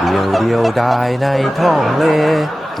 เดียวเดียวได้ในท้องเล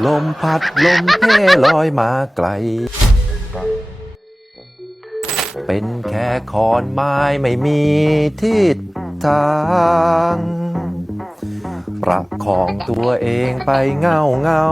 ลมพัดลมเพลอยมาไกล เป็นแค่ขอนไม้ไม่มีทิศทางประของตัวเองไปเงาเงา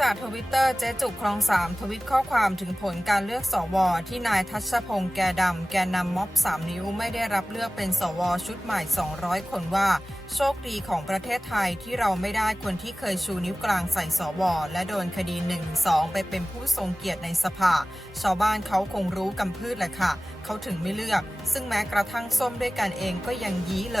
จากทวิตเตอร์เจ๊จุกคลองสามทวิตข้อความถึงผลการเลือกสว ที่นายทัชพงษ์แกดำ แกนนำม็อบ 3 นิ้วไม่ได้รับเลือกเป็นสว ชุดใหม่ 200 คนว่า โชคดีของประเทศไทยที่เราไม่ได้คนที่เคยชูนิ้วกลางใส่สว และโดนคดี 1 2 ไปเป็นผู้ทรงเกียรติในสภา ชาวบ้านเขาคงรู้กำพืชแหละค่ะ เขาถึงไม่เลือก ซึ่งแม้กระทั่งส้มด้วยกันเองก็ยังยี้เ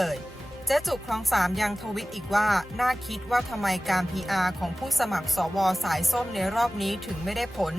ลย เจ๊จุกคลองสามยังทวิตอีกว่า น่าคิดว่าทำไมการ PR ของผู้สมัครสวสายส้มในรอบนี้ถึงไม่ได้ผล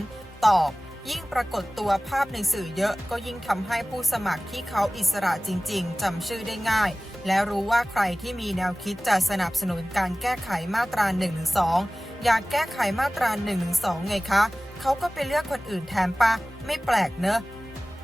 ตอบ ยิ่งปรากฏตัวภาพในสื่อเยอะก็ยิ่งทำให้ผู้สมัครที่เขาอิสระจริง ๆจำชื่อได้ง่าย และรู้ว่าใครที่มีแนวคิดจะสนับสนุนการแก้ไขมาตรา112อยากแก้ไขมาตรา112ไงคะ เขาก็ไปเลือกคนอื่นแทนปะไม่แปลกเนอะ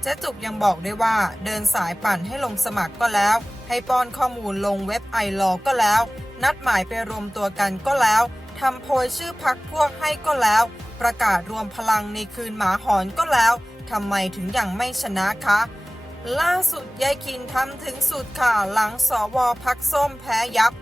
เจ๊จุกยังบอกด้วยว่า เดินสายปั่นให้ลงสมัครก็แล้ว ให้ป้อนข้อมูลลงเว็บไอรอก็แล้ว นัดหมายไปรวมตัวกันก็แล้วทำโพยชื่อพักพวกให้ก็แล้ว ประกาศรวมพลังในคืนหมาหอนก็แล้วทำไมถึงยังไม่ชนะคะ ล่าสุดยายคินทำถึงสุดค่ะหลังสวพักส้มแพ้ยับ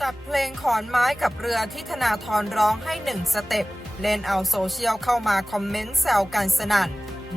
จัดเพลงขอนไม้กับเรือที่ธนาธรร้องให้หนึ่งสเต็ปเล่นเอาโซเชียลเข้ามาคอมเมนต์แซวกันสนั่น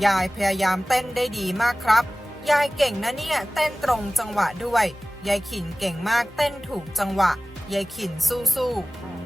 ยายพยายามเต้นได้ดีมากครับ ยายเก่งนะเนี่ย เต้นตรงจังหวะด้วย ยายขินเก่งมากเต้นถูกจังหวะ ยายขินสู้ๆๆ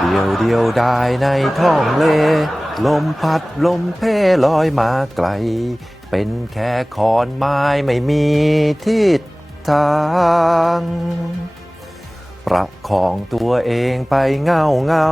เดียวเดียวได้ในท้องเล ลมพัดลมเพลอยมาไกล เป็นแค่ขอนไม้ไม่มีทิศทาง ประของตัวเองไปเงาเงา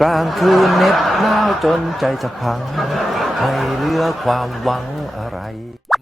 กลางคืนเหน็บหนาวจนใจจะพัง ไม่เหลือความหวังอะไร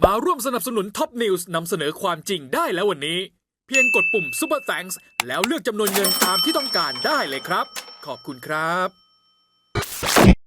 มาร่วมสนับสนุนท็อปนิวส์นำเสนอความจริงได้แล้ววันนี้ เพียงกดปุ่ม Super Thanks แล้วเลือกจำนวนเงินตามที่ต้องการได้เลยครับ ขอบคุณครับ